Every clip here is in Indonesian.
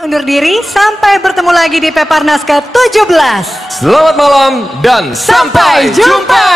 undur diri sampai bertemu lagi di Peparnas ke-17. Selamat malam dan Sampai jumpa.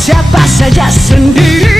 se apasa ya sentir